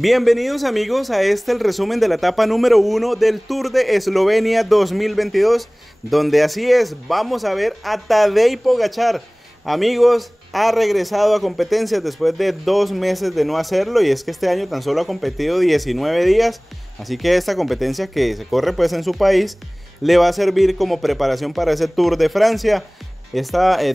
Bienvenidos amigos a este el resumen de la etapa número 1 del Tour de Eslovenia 2022, donde así es, vamos a ver a Tadej Pogachar. Amigos, ha regresado a competencias después de dos meses de no hacerlo y es que este año tan solo ha competido 19 días, así que esta competencia que se corre pues en su país le va a servir como preparación para ese Tour de Francia, esta eh,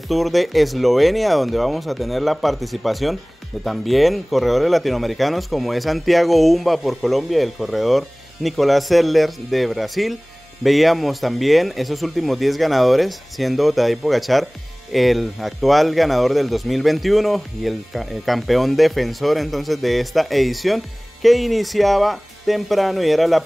Tour de Eslovenia donde vamos a tener la participación de también corredores latinoamericanos como es Santiago Umba por Colombia y el corredor Nicolás Seller de Brasil. Veíamos también esos últimos 10 ganadores, siendo Tadej Pogachar el actual ganador del 2021 y el, el, campeón defensor entonces de esta edición que iniciaba temprano y era la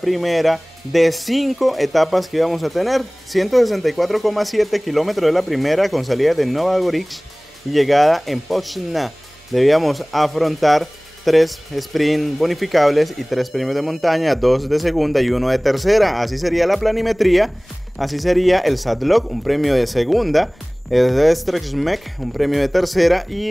primera de 5 etapas que íbamos a tener. 164,7 kilómetros de la primera con salida de Novagorich y llegada en Poznan debíamos afrontar tres sprint bonificables y tres premios de montaña, dos de segunda y uno de tercera. Así sería la planimetría, así sería el Sadlock, un premio de segunda, el Strexmec, un premio de tercera y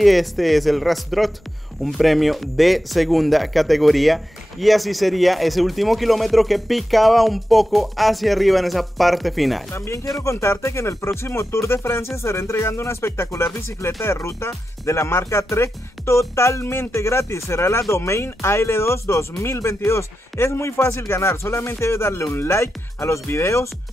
este es el Rasdrot, un premio de segunda categoría y así sería ese último kilómetro que picaba un poco hacia arriba en esa parte final. También quiero contarte que en el próximo Tour de Francia estaré entregando una espectacular bicicleta de ruta de la marca Trek totalmente gratis. Será la Domain AL2 2022. Es muy fácil ganar, solamente debes darle un like a los videos,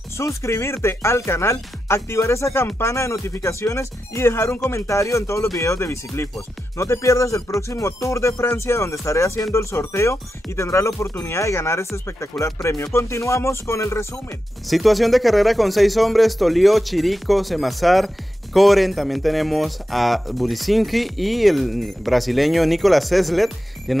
suscribirte al canal, activar esa campana de notificaciones y dejar un comentario en todos los videos de biciclifos. No te pierdas el próximo Tour de Francia donde estaré haciendo el sorteo y tendrá la oportunidad de ganar este espectacular premio. Continuamos con el resumen. Situación de carrera con seis hombres, Tolio, Chirico, Semazar, Coren, también tenemos a Burisinki y el brasileño Nicolas Sessler. Tiene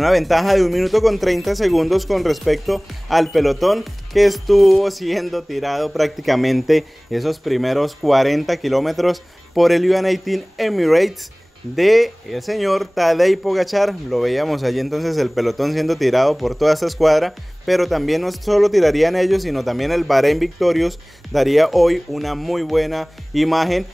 una ventaja de un minuto con 30 segundos con respecto al pelotón que estuvo siendo tirado prácticamente esos primeros 40 kilómetros por el UN18 Emirates de el señor Tadej Pogachar. Lo veíamos allí entonces el pelotón siendo tirado por toda esta escuadra, pero también no solo tirarían ellos, sino también el Bahrein Victorious daría hoy una muy buena imagen.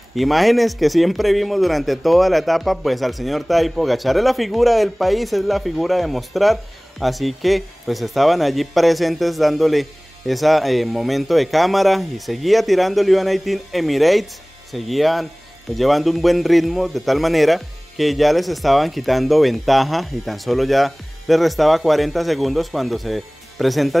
Imágenes que siempre vimos durante toda la etapa, pues al señor Tadej Pogachar es la figura del país, es la figura de mostrar, así que pues estaban allí presentes dándole ese eh, momento de cámara y seguía tirando el UN18 Emirates, seguían pues, llevando un buen ritmo de tal manera que ya les estaban quitando ventaja y tan solo ya les restaba 40 segundos cuando se presenta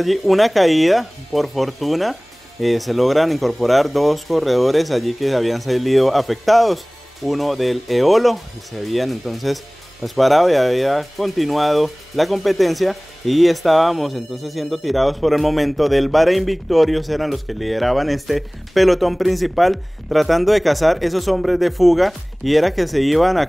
allí una caída por fortuna eh, se logran incorporar dos corredores allí que habían salido afectados uno del Eolo y se habían entonces pues parado y había continuado la competencia y estábamos entonces siendo tirados por el momento del Bahrein Victorios eran los que lideraban este pelotón principal tratando de cazar esos hombres de fuga y era que se iban a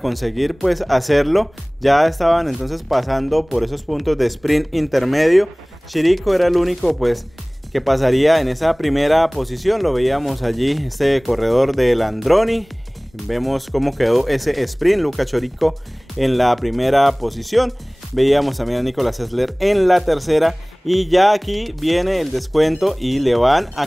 conseguir pues hacerlo ya estaban entonces pasando por esos puntos de sprint intermedio Chirico era el único pues que pasaría en esa primera posición lo veíamos allí este corredor del Androni Vemos cómo quedó ese sprint. Luca Chorico en la primera posición. Veíamos también a Nicolás Sessler en la tercera. Y ya aquí viene el descuento y le van a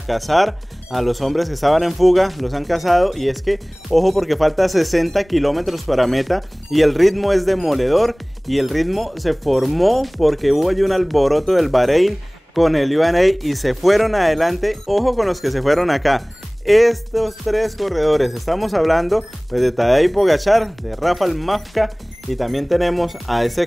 cazar a los hombres que estaban en fuga. Los han cazado. Y es que, ojo, porque falta 60 kilómetros para meta. Y el ritmo es demoledor. Y el ritmo se formó porque hubo allí un alboroto del Bahrein con el UNA y se fueron adelante. Ojo con los que se fueron acá estos tres corredores. Estamos hablando pues, de Tadej Pogachar, de Rafael Mafka y también tenemos a ese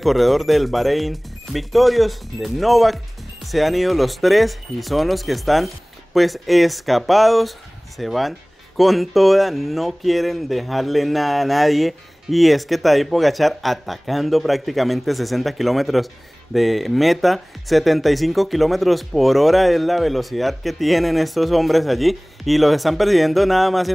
corredor del Bahrein Victorious, de Novak. Se han ido los tres y son los que están pues escapados. Se van con toda, no quieren dejarle nada a nadie. Y es que Tadej Pogachar atacando prácticamente 60 kilómetros de meta. 75 kilómetros por hora es la velocidad que tienen estos hombres allí. Y los están perdiendo nada más y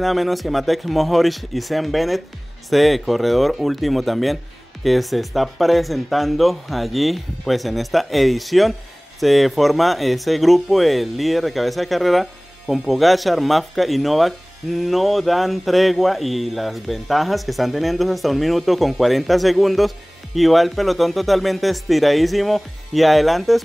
nada menos que Matek Mohoric y Sam Bennett. Este corredor último también que se está presentando allí pues en esta edición. Se forma ese grupo, el líder de cabeza de carrera con Pogachar, Mafka y Novak. No dan tregua y las ventajas que están teniendo es hasta un minuto con 40 segundos. Y va el pelotón totalmente estiradísimo. Y adelante es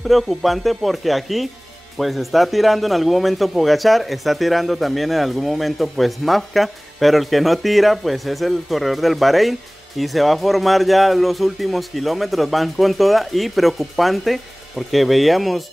preocupante porque aquí pues está tirando en algún momento Pogachar, está tirando también en algún momento pues Mafka, pero el que no tira pues es el corredor del Bahrein y se va a formar ya los últimos kilómetros, van con toda y preocupante porque veíamos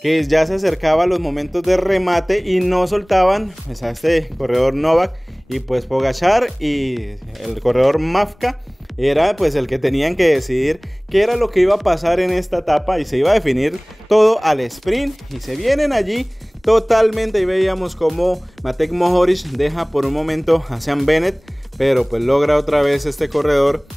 que ya se acercaba los momentos de remate y no soltaban pues, a este corredor Novak. Y pues Pogachar y el corredor Mafka era pues el que tenían que decidir qué era lo que iba a pasar en esta etapa y se iba a definir todo al sprint. Y se vienen allí totalmente y veíamos como Matek Mohoric deja por un momento a Sean Bennett pero pues logra otra vez este corredor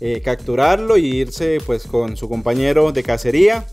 eh, capturarlo y irse pues con su compañero de cacería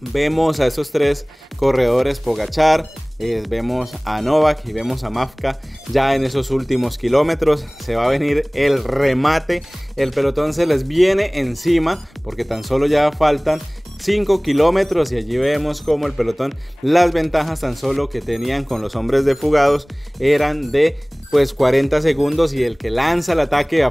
vemos a esos tres corredores Pogachar, eh, vemos a Novak y vemos a Mafka ya en esos últimos kilómetros. Se va a venir el remate. El pelotón se les viene encima porque tan solo ya faltan 5 kilómetros y allí vemos como el pelotón las ventajas tan solo que tenían con los hombres de fugados eran de pues 40 segundos y el que lanza el ataque a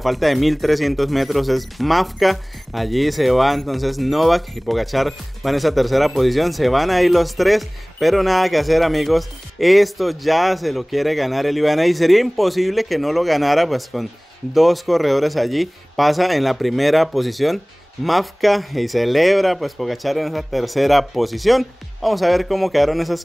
falta de 1300 metros es Mafka. Allí se va entonces Novak y Pogachar van a esa tercera posición. Se van ahí los tres, pero nada que hacer amigos. Esto ya se lo quiere ganar el Ivana y sería imposible que no lo ganara pues con dos corredores allí. Pasa en la primera posición. Mafka y celebra pues Pogachar en esa tercera posición. Vamos a ver cómo quedaron esas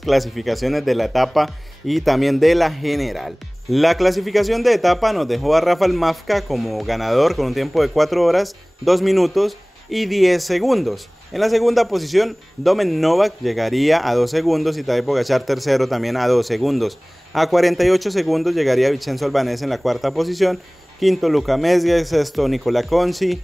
clasificaciones de la etapa y también de la general. La clasificación de etapa nos dejó a Rafael Mafka como ganador con un tiempo de 4 horas, 2 minutos y 10 segundos. En la segunda posición, Domen Novak llegaría a 2 segundos y Tadej Pogachar tercero también a 2 segundos. A 48 segundos llegaría Vincenzo Albanese en la cuarta posición, quinto Luca Mesgue, sexto Nicola Conci,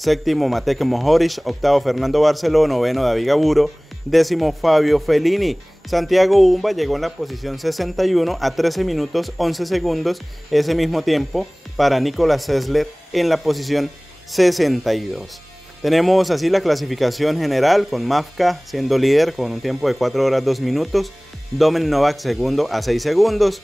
séptimo Mateke Mohoric, octavo Fernando Barceló, noveno David Gaburo, décimo Fabio Fellini. Santiago Umba llegó en la posición 61 a 13 minutos 11 segundos, ese mismo tiempo para Nicolás Sessler en la posición 62. Tenemos así la clasificación general con Mafka siendo líder con un tiempo de 4 horas 2 minutos, Domen Novak segundo a 6 segundos,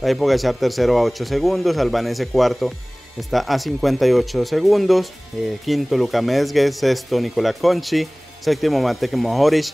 Taipo Gachar tercero a 8 segundos, Albanese cuarto está a 58 segundos, eh, quinto Luca Mesgue, sexto Nicola Conchi, séptimo Matek Mohoric,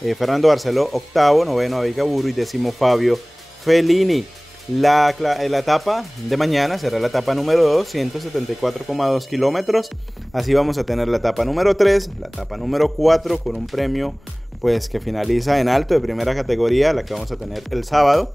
eh, Fernando Barceló octavo, noveno Abigaburu y décimo Fabio Fellini. La, la, etapa de mañana será la etapa número 2, 174,2 kilómetros. Así vamos a tener la etapa número 3, la etapa número 4 con un premio pues que finaliza en alto de primera categoría, la que vamos a tener el sábado.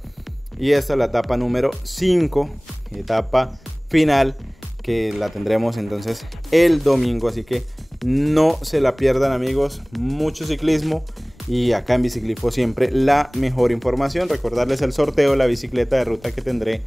Y esta es la etapa número 5, etapa final que la tendremos entonces el domingo. Así que no se la pierdan amigos, mucho ciclismo y acá en Biciclifo siempre la mejor información. Recordarles el sorteo la bicicleta de ruta que tendré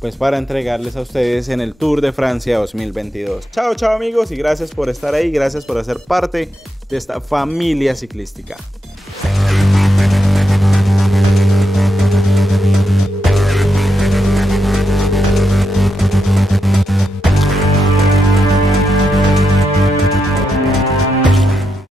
pues para entregarles a ustedes en el Tour de Francia 2022. Chao, chao amigos y gracias por estar ahí, gracias por hacer parte de esta familia ciclística.